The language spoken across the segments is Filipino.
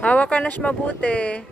Hawakan nas mabuti.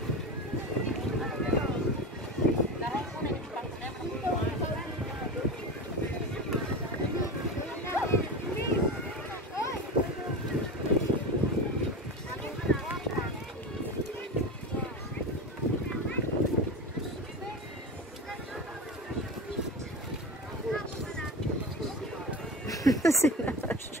Sinash.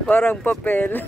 Parang papel.